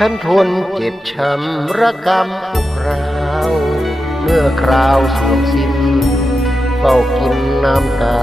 ฉันทนเจ็บช้ำระกำอุกราว เมื่อคราวสวงสิ้นเฝ้ากินน้ำตา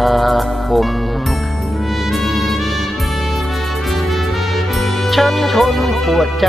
คมคืนฉันทนปวดใจ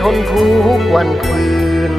ทนทุกวันคืน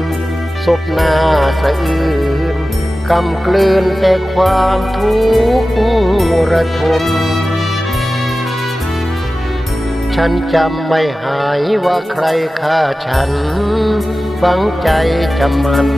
ศพหน้าสะอื้นกำกลืนแต่ความทุกข์ระทม ฉันจำไม่หายว่าใครฆ่าฉัน ฝังใจจำมัน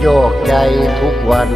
โยกใจทุกวัน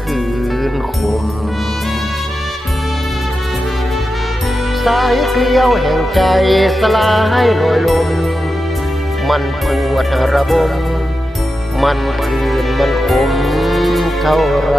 คืนคมสายเกลียวแห่งใจสลายลอยลม มันปวดระบม มันคืนมันคมเท่าไร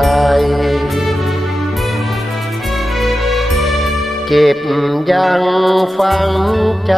เก็บยังฟังจ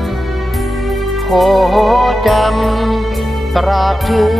ำขอจำตราบถึง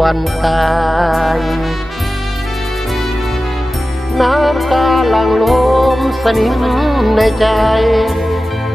วันตาย น้ำตาหลังลมสนิมในใจ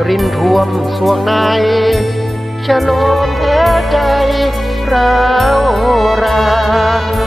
รินท่วมสวงในชะโลมแพ้ใจร้าวรานสิ้น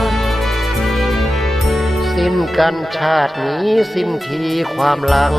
กันชาตินี้สิ้นทีความหลัง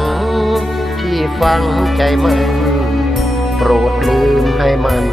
ที่ฟังใจมัน โปรดลืมให้มัน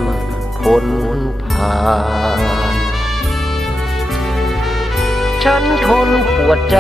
พ้นผ่านฉันทนปวดใจ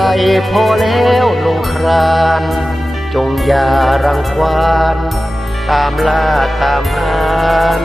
พอแล้วลงคราน จงอย่ารังควาน ตามล่าตามหาน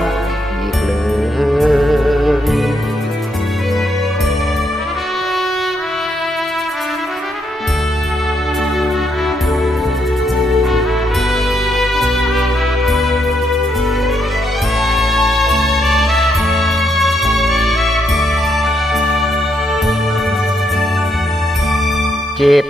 เจ็บ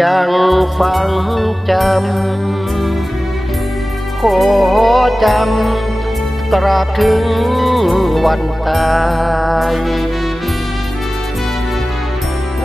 ยังฟังจำ ขอจำตราถึงวันตาย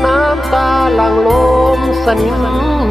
น้ำตาหลังลมสนิม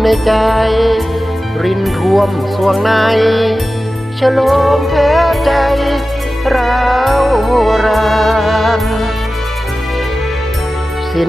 ในใจ รินท่วมสวงในชะโลมแพ้ใจร้าวรา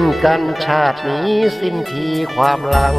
นสิ้นกันชาตินี้สิ้นทีความหลัง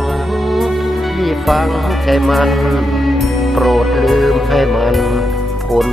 ที่ฟังใจมัน โปรดลืมให้มันพ้น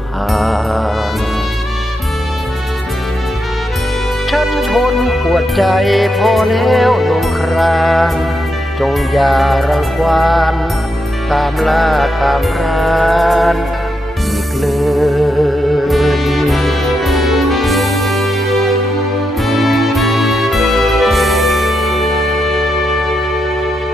ผ่านฉันทนปวดใจพอแล้วลงครานจงอย่ารังควาน ตามล่าตามราน